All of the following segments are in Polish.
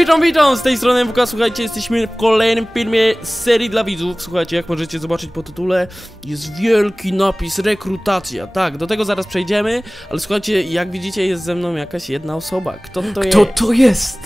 Witam, witam, z tej strony MWK, słuchajcie, jesteśmy w kolejnym filmie z serii dla widzów Słuchajcie, jak możecie zobaczyć po tytule, jest wielki napis rekrutacja Tak, do tego zaraz przejdziemy, ale słuchajcie, jak widzicie jest ze mną jakaś jedna osoba Kto to Kto jest? to jest?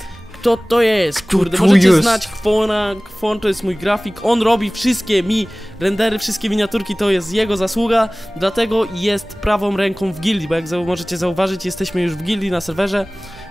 Kto to jest? Kurde, możecie jest? znać Kwona, Kwon to jest mój grafik, on robi wszystkie mi rendery, wszystkie miniaturki, to jest jego zasługa Dlatego jest prawą ręką w gildii, bo jak możecie zauważyć, jesteśmy już w gildii na serwerze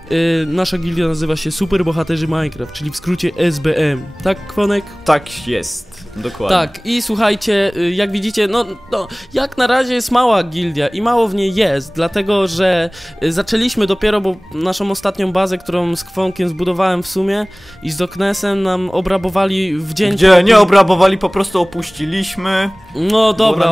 Yy, nasza gildia nazywa się Super Bohaterzy Minecraft, czyli w skrócie SBM. Tak, Kwonek? Tak jest, dokładnie. Tak, i słuchajcie, y, jak widzicie, no, no, jak na razie jest mała gildia i mało w niej jest, dlatego że y, zaczęliśmy dopiero, bo naszą ostatnią bazę, którą z Kwonkiem zbudowałem w sumie i z Doknesem nam obrabowali w dzień... Gdzie po- nie obrabowali, po prostu opuściliśmy. No dobra,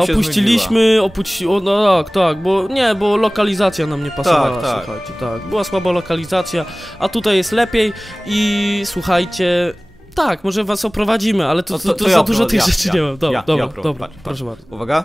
opuściliśmy, opuści... O, no tak, tak, bo nie, bo lokalizacja nam nie pasowała, Tak, tak. słuchajcie, tak, była słaba lokalizacja, a tutaj jest lepiej i słuchajcie... Tak, może was oprowadzimy, ale to, No to, to- to to za ja dużo opro- tych ja, rzeczy ja, nie mam. Dobra, dobra, dobra, patrz, proszę bardzo. Uwaga,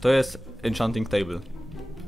to jest Enchanting Table.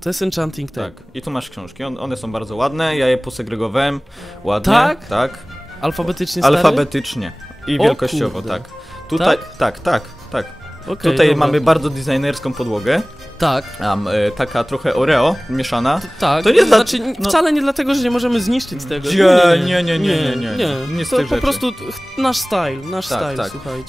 To jest Enchanting Table. Tak. I tu masz książki, On, one są bardzo ładne, ja je posegregowałem ładnie. Tak? Tak. Alfabetycznie stary? Alfabetycznie i O wielkościowo, kurde. tak. Tutaj, tak, tak, tak. Okej, Tutaj dobra. mamy bardzo designerską podłogę. Tak, e, taka trochę Oreo mieszana. to, tak. To nie znaczy, no- wcale nie dlatego, że nie możemy zniszczyć tego. Nie, nie, nie, nie, nie, nie. Nie z to po rzeczy. prostu nasz style, nasz Tak, style, tak. słuchajcie.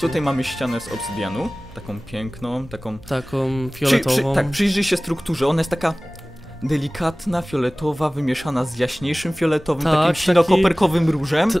Tutaj mamy ścianę z obsydianu, taką piękną, taką Taką Przy, fioletową. przy, tak, przyjrzyj się strukturze, ona jest taka delikatna, fioletowa, wymieszana z jaśniejszym fioletowym, Tak, takim taki- sinokoperkowym różem. T-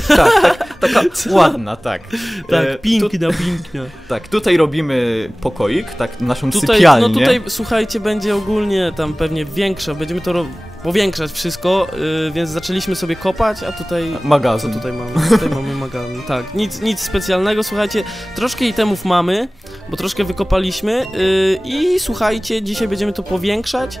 Tak, tak, tak, taka ładna, tak. tak, E, tu, piękna, piękna. tak, tutaj robimy pokoik, tak, naszą Tutaj, sypialnię. no tutaj, słuchajcie, będzie ogólnie tam pewnie większa, będziemy to powiększać wszystko, yy, więc zaczęliśmy sobie kopać, a tutaj... Co Magazyn. tutaj mamy? Tutaj mamy magazyn. Tak, nic, nic specjalnego, słuchajcie, troszkę itemów mamy, bo troszkę wykopaliśmy yy, i słuchajcie, dzisiaj będziemy to powiększać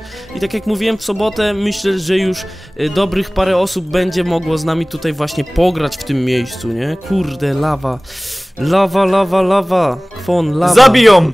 i tak jak mówiłem w sobotę, myślę, że już yy, dobrych parę osób będzie mogło z nami tutaj właśnie pograć w tym miejscu, nie? Kurde, lawa. Lawa, lawa, lawa. Kwon, lawa. Zabiją!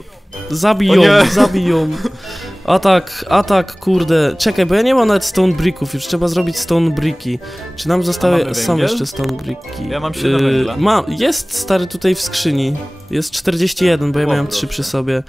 Zabiją, zabiją. Atak, atak, kurde. Czekaj, bo ja nie mam nawet stone bricków, już trzeba zrobić stone bricki. Czy nam zostały... węgiel? jeszcze stone bricki. Ja mam siedem węgla. Ma, jest stary tutaj w skrzyni. Jest 41, bo ja O, miałem proszę. 3 przy sobie.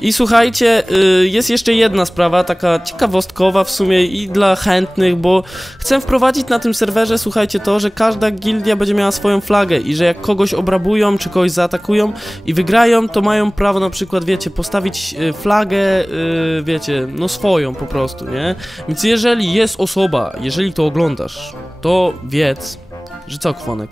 I słuchajcie, y, jest jeszcze jedna sprawa, taka ciekawostkowa w sumie i dla chętnych, bo chcę wprowadzić na tym serwerze, słuchajcie, to, że każda gildia będzie miała swoją flagę i że jak kogoś obrabują, czy kogoś zaatakują i wygrają, to mają prawo na przykład, wiecie, postawić y, flagę, y, wiecie, no swoją po prostu, nie? Więc jeżeli jest osoba, jeżeli to oglądasz, to wiedz, że co, Kwonek,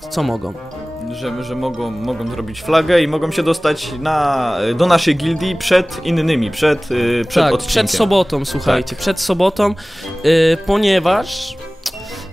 co mogą? Że, że mogą, mogą zrobić flagę i mogą się dostać na, do naszej gildii przed innymi, przed, y, przed tak, odcinkiem. przed sobotą, słuchajcie, przed sobotą, y, ponieważ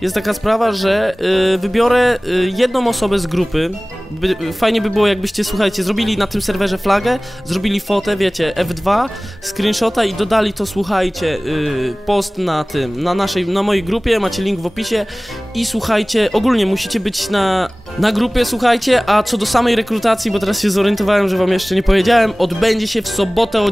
jest taka sprawa, że y, wybiorę y, jedną osobę z grupy. By, fajnie by było, jakbyście, słuchajcie, zrobili na tym serwerze flagę, zrobili fotę, wiecie, F2, screenshota i dodali to, słuchajcie, y, post na tym, na naszej, na mojej grupie, macie link w opisie i słuchajcie, ogólnie musicie być na, na grupie, słuchajcie, a co do samej rekrutacji, bo teraz się zorientowałem, że wam jeszcze nie powiedziałem, odbędzie się w sobotę o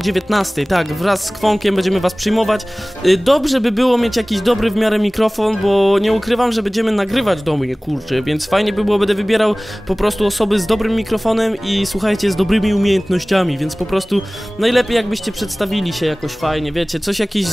19, tak, wraz z Kwonkiem będziemy was przyjmować. Y, Dobrze by było mieć jakiś dobry w miarę mikrofon, bo nie ukrywam, że będziemy nagrywać do mnie, kurczę, więc fajnie by było, będę wybierał po prostu osoby z dobrym mikrofonem i słuchajcie, z dobrymi umiejętnościami, więc po prostu najlepiej jakbyście przedstawili się jakoś fajnie, wiecie, coś jakieś,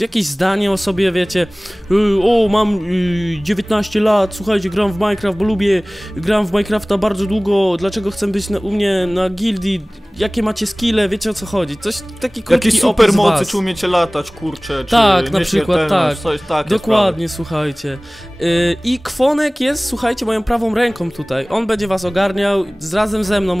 jakieś zdanie o sobie, wiecie, y, o, mam y, 19 lat, słuchajcie, gram w Minecraft, bo lubię, gram w Minecrafta bardzo długo, dlaczego chcę być na, u mnie na gildii, jakie macie skille, wiecie o co chodzi, coś, taki krótki Jakie opis super mocy, czy umiecie latać, kurczę, czy Tak, na przykład, tak. Coś, takie Dokładnie, słuchajcie. Yy, I Kwonek jest, słuchajcie, moją prawą ręką tutaj. On będzie was ogarniał, z razem ze mną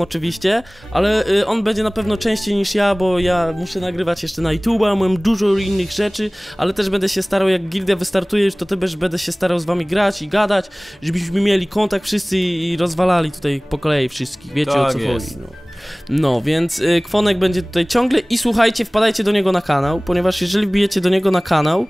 oczywiście, ale yy, on będzie na pewno częściej niż ja, bo ja muszę nagrywać jeszcze na YouTube'a, mam dużo innych rzeczy, ale też będę się starał, jak gildia wystartuje, już to też będę się starał z wami grać i gadać, żebyśmy mieli kontakt wszyscy i rozwalali tutaj po kolei wszystkich, wiecie o Tak co jest. chodzi. No. No, więc y, Kwonek będzie tutaj ciągle i słuchajcie, wpadajcie do niego na kanał, ponieważ jeżeli wbijecie do niego na kanał,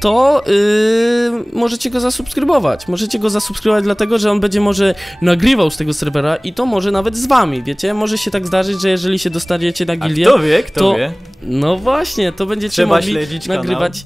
to y, możecie go zasubskrybować. Możecie go zasubskrybować dlatego, że on będzie może nagrywał z tego serwera i to może nawet z wami, wiecie? Może się tak zdarzyć, że jeżeli się dostaniecie na A gildię, kto wie, kto to wie? no właśnie, to będziecie Trzeba mogli nagrywać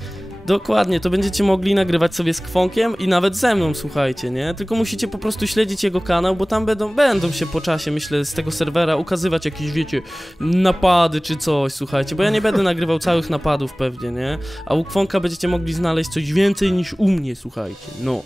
Dokładnie, to będziecie mogli nagrywać sobie z Kwonkiem i nawet ze mną, słuchajcie, nie? Tylko musicie po prostu śledzić jego kanał, bo tam będą, będą się po czasie, myślę, z tego serwera ukazywać jakieś, wiecie, napady czy coś, słuchajcie, bo ja nie będę nagrywał całych napadów pewnie, nie? A u Kwonka będziecie mogli znaleźć coś więcej niż u mnie, słuchajcie, no.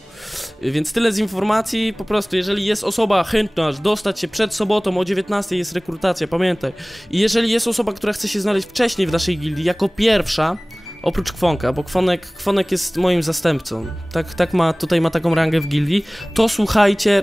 Więc tyle z informacji, po prostu, jeżeli jest osoba chętna dostać się przed sobotą o 19 jest rekrutacja, pamiętaj. I jeżeli jest osoba, która chce się znaleźć wcześniej w naszej gildii, jako pierwsza, oprócz Kwonka, bo Kwonek, Kwonek jest moim zastępcą, tak, tak ma, tutaj ma taką rangę w gildii, to słuchajcie,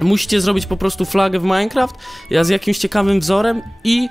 musicie zrobić po prostu flagę w Minecraft, ja z jakimś ciekawym wzorem i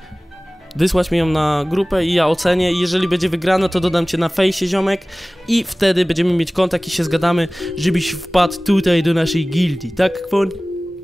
wysłać mi ją na grupę i ja ocenię i jeżeli będzie wygrana, to dodam cię na fejsie ziomek i wtedy będziemy mieć kontakt i się zgadamy, żebyś wpadł tutaj do naszej gildii, tak Kwon?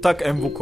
Tak, MWK.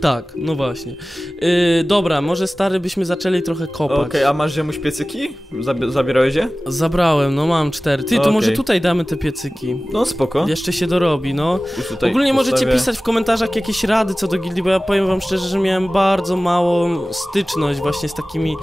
Tak, no właśnie. Yy, dobra, może stary byśmy zaczęli trochę kopać. Okej, a masz ziemuś piecyki? Zabi zabierałeś je? Zabrałem, no mam cztery. Ty, to może tutaj damy te piecyki. No spoko. Jeszcze się dorobi, no. Ogólnie możecie postawię. pisać w komentarzach jakieś rady co do gildii, bo ja powiem wam szczerze, że miałem bardzo małą styczność właśnie z takimi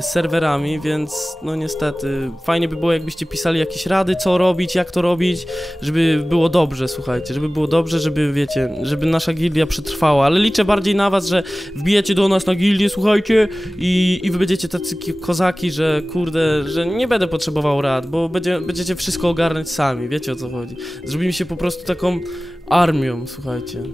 serwerami, więc no niestety fajnie by było jakbyście pisali jakieś rady, co robić, jak to robić, żeby było dobrze, słuchajcie, żeby było dobrze, żeby wiecie, żeby nasza gildia przetrwała, ale liczę bardziej na was, że wbijecie do nas na gildię, słuchajcie, i, i wy będziecie tacy ki- kozaki, że kurde, że nie będę potrzebował rad, bo będzie, będziecie wszystko ogarnąć sami, wiecie o co chodzi. Zrobimy się po prostu taką armią, słuchajcie.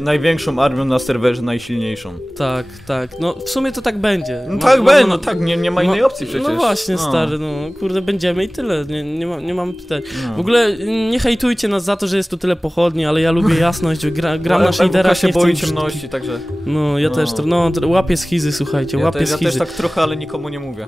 Największą armią na serwerze, najsilniejszą. Tak, tak. No w sumie to tak będzie. No tak, będzie, no tak, nie, nie ma innej no- opcji przecież. No właśnie, No, stary, no kurde, będziemy i tyle. Nie, nie, ma, nie mam pytań. no. W ogóle y, nie hejtujcie nas za to, że jest tu tyle pochodni, ale ja lubię jasność, gra, gram No, na MWK shaderach, się nie chcę boi ciemności, także No, ja No. też, no, łapię schizy, słuchajcie, ja, łapię ja schizy. też tak trochę, ale nikomu nie mówię.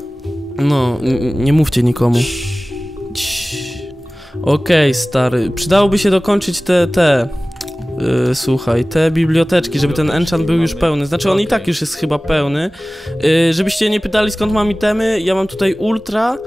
No, nie mówcie nikomu. Okej, stary, przydałoby się dokończyć te, te, yy, słuchaj, te biblioteczki, żeby ten enchant był już pełny. Znaczy on i tak już jest chyba pełny. Yy, żebyście nie pytali skąd mam itemy, ja mam tutaj ultra.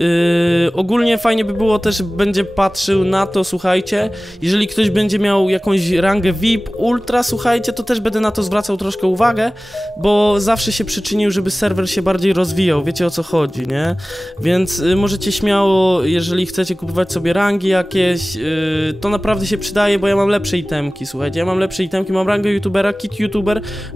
Yy, ogólnie fajnie by było też, będzie patrzył na to, słuchajcie, jeżeli ktoś będzie miał jakąś rangę VIP, ultra, słuchajcie, to też będę na to zwracał troszkę uwagę, bo zawsze się przyczynił, żeby serwer się bardziej rozwijał, wiecie o co chodzi, nie? Więc y, możecie śmiało, jeżeli chcecie kupować sobie rangi jakieś, y, to naprawdę się przydaje, bo ja mam lepsze itemki, słuchajcie, ja mam lepsze itemki, mam rangę youtubera, kit youtuber,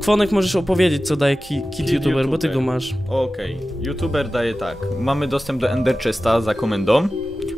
Kwonek możesz opowiedzieć co daje ki, kit, Kit youtuber, bo ty YouTuber. go masz. Okej, YouTuber daje tak. Mamy dostęp do Ender Chesta za komendą.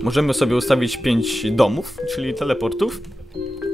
Możemy sobie ustawić 5 domów, czyli teleportów.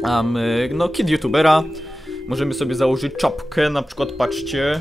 Mamy, no, kit YouTubera. Możemy sobie założyć czapkę, na przykład patrzcie.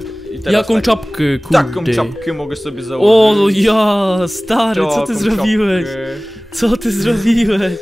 Jaką tak, czapkę, kurde? Taką czapkę mogę sobie O, założyć. ja, stary, co ty Taką zrobiłeś? Co ty zrobiłeś?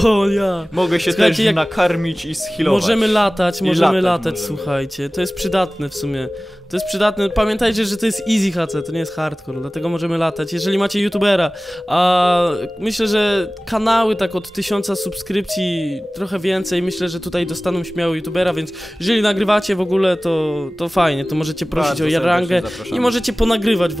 O, ja. Mogę się Słuchajcie, też jak- nakarmić i schilować. Możemy latać, I możemy latać latać, możemy. słuchajcie. To jest przydatne w sumie. To jest przydatne. Pamiętajcie, że to jest easy HC, to nie jest hardcore, dlatego możemy latać. Jeżeli macie youtubera, a myślę, że kanały tak od tysiąca subskrypcji, trochę więcej, myślę, że tutaj dostaną śmiało youtubera, więc jeżeli nagrywacie w ogóle, to, to fajnie, to możecie prosić Bardzo o serdecznie rangę zapraszamy. i możecie ponagrywać w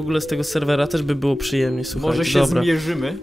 ogóle z tego serwera, też by było przyjemnie, słuchajcie. Może się Dobra. zmierzymy.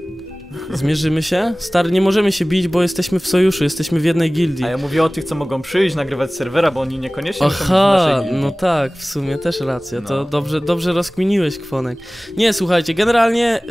Zmierzymy się? Stary, nie możemy się bić, bo jesteśmy w sojuszu, jesteśmy w jednej gildii. A ja mówię o tych, co mogą przyjść, nagrywać serwera, bo oni niekoniecznie Aha, no tak, w sumie też racja, to No. dobrze, dobrze rozkminiłeś, Kwonek. Nie, słuchajcie, generalnie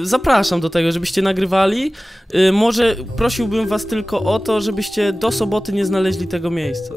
yy, zapraszam do tego, żebyście nagrywali. Yy, może prosiłbym was tylko o to, żebyście do soboty nie znaleźli tego miejsca.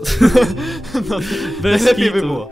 No, Bez Najlepiej by było.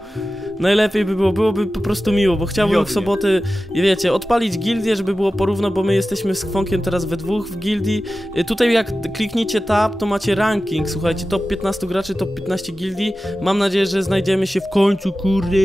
Najlepiej by było, byłoby po prostu miło, bo chciałbym w Miodnie. soboty, wiecie, odpalić gildię, żeby było porówno, bo my jesteśmy z Kwonkiem teraz we dwóch w gildii. Y, Tutaj jak klikniecie tab, to macie ranking, słuchajcie, top 15 graczy, top 15 gildii. Mam nadzieję, że znajdziemy się w końcu, kurde,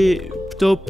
w top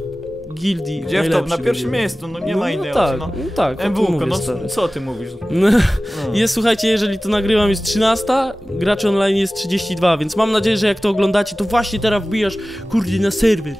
gildii. Gdzie w top? Na pierwszym miejscu, no nie no, ma no tak, opcji. no tak, No. tym MWK, no stary. co, ty mówisz? No, No. Jest, słuchajcie, jeżeli to nagrywam, jest 13, graczy online jest 32, więc mam nadzieję, że jak to oglądacie, to właśnie teraz wbijasz, kurde, na serwer.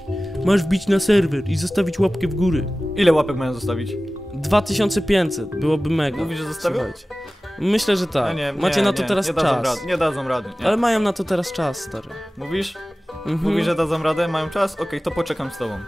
Masz wbić na serwer i zostawić łapkę w górę. Ile łapek mają zostawić? 2500, byłoby mega. Mówisz, że? Słuchajcie. Myślę, że tak. No nie, Macie nie, na to nie, teraz nie czas. Rady, nie dadzą rady. Nie. Ale mają na to teraz czas, stary. Mówisz? Mhm. Mówisz, że dadzą radę? Mają czas? Okej, to poczekam z tobą.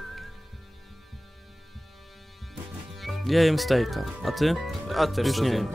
Ja jem steaka, a ty? A też Już nie wiem.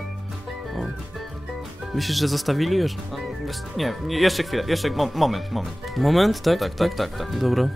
O. Myślisz, że zostawili już? No, Nie, nie, jeszcze chwilę, jeszcze mo moment, moment. Moment, tak? Tak, tak, tak, tak. Dobra.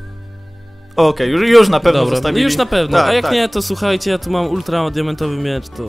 Okej, już, już na pewno Dobra, zostawili. już na pewno. Tak, a jak tak. nie, to słuchajcie, ja tu mam ultra diamentowy miecz, to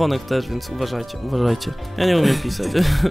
Kwonek też, więc uważajcie, uważajcie. Ja nie umiem pisać.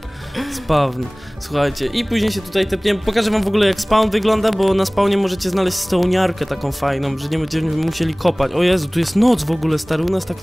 Spawn. Słuchajcie, i później się tutaj tepniemy. Pokażę wam w ogóle jak spawn wygląda, bo na spawnie możecie znaleźć stołniarkę taką fajną, że nie będziemy musieli kopać. O Jezu, tu jest noc w ogóle, stary, u nas tak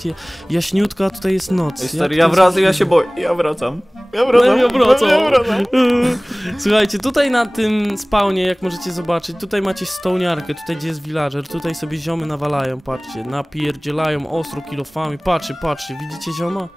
jaśniutko, a tutaj jest noc. Ej, stary, ja wracam, ja się boję, ja wracam. Ja No wracam, i ja wracam. ja wracam. Słuchajcie, tutaj na tym spawnie, jak możecie zobaczyć, tutaj macie stołniarkę, tutaj gdzie jest villager, tutaj sobie ziomy nawalają, patrzcie, napierdzielają ostro kilofami, patrzy, patrzy, widzicie zioma?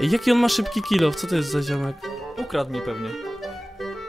Ej, jaki on ma szybki kilof, co to jest za ziomek? Ukradł mi pewnie.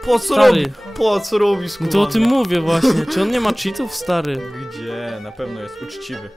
Po co Stary. robi? Po co robi No to o tym mówię właśnie, czy on nie ma cheatów, stary? Gdzie? Na pewno jest uczciwy.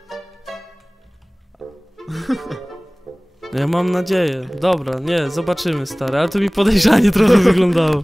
No Ja mam nadzieję. Dobra, nie, zobaczymy, stary, ale to mi podejrzanie trochę wyglądało.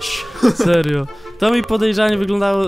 Serio. To mi podejrzanie wyglądało.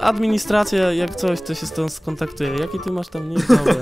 Administracja, jak coś, to się z tą skontaktuje. Jaki ty masz tam nick? Dobra.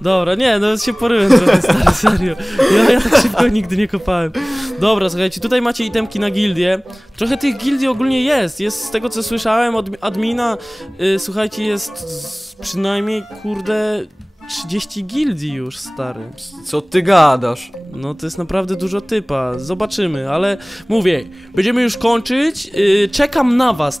Dobra, nie, no się poryłem trochę, stary, serio. Ja, ja tak szybko nigdy nie kopałem. Dobra, słuchajcie, tutaj macie itemki na gildię. Trochę tych gildii ogólnie jest. Jest z tego, co słyszałem od admina, y, słuchajcie, jest z, przynajmniej, kurde, 30 gildii już, stary. Co ty gadasz? No to jest naprawdę dużo typa, zobaczymy, ale mówię, będziemy już kończyć, yy, czekam na was,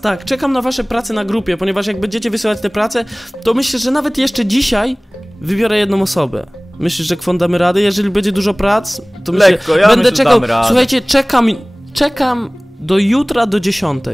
tak, czekam na wasze prace na grupie, ponieważ jak będziecie wysyłać te prace, to myślę, że nawet jeszcze dzisiaj wybiorę jedną osobę. Myślisz, że kwon damy radę? Jeżeli będzie dużo prac, to myślę, Lekko, ja będę myślę, czekał, słuchajcie, czekam, czekam do jutra do 10.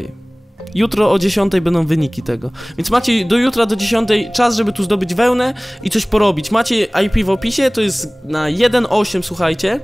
Jutro o 10 będą wyniki tego. Więc macie do jutra do 10 czas, żeby tu zdobyć wełnę i coś porobić. Macie IP w opisie, to jest na 1.8, słuchajcie.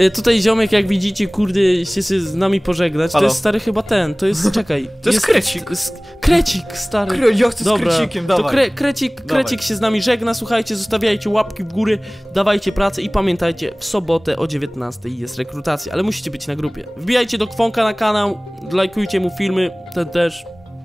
Y, tutaj ziomek, jak widzicie, kurde, się z nami pożegnać. Halo? To jest stary chyba ten, to jest, czekaj. To jest krecik. jest- Krecik, stary. Kre, ja chcę Dobra, z krecikiem, to dawaj. kre, krecik, krecik się z nami żegna, słuchajcie, zostawiajcie łapki w górę, dawajcie pracę i pamiętajcie, w sobotę o 19 jest rekrutacja, ale musicie być na grupie. Wbijajcie do Kwonka na kanał, lajkujcie mu filmy, ten też.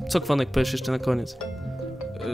Co Kwonek powiesz jeszcze na koniec?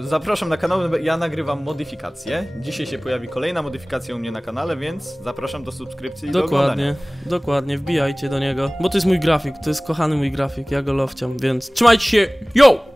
Zapraszam na kanał, ja nagrywam modyfikacje. Dzisiaj się pojawi kolejna modyfikacja u mnie na kanale, więc zapraszam do subskrypcji i do oglądania. Dokładnie, dokładnie, wbijajcie do niego, bo to jest mój grafik, to jest kochany mój grafik, ja go lowciam, więc trzymajcie się, yo!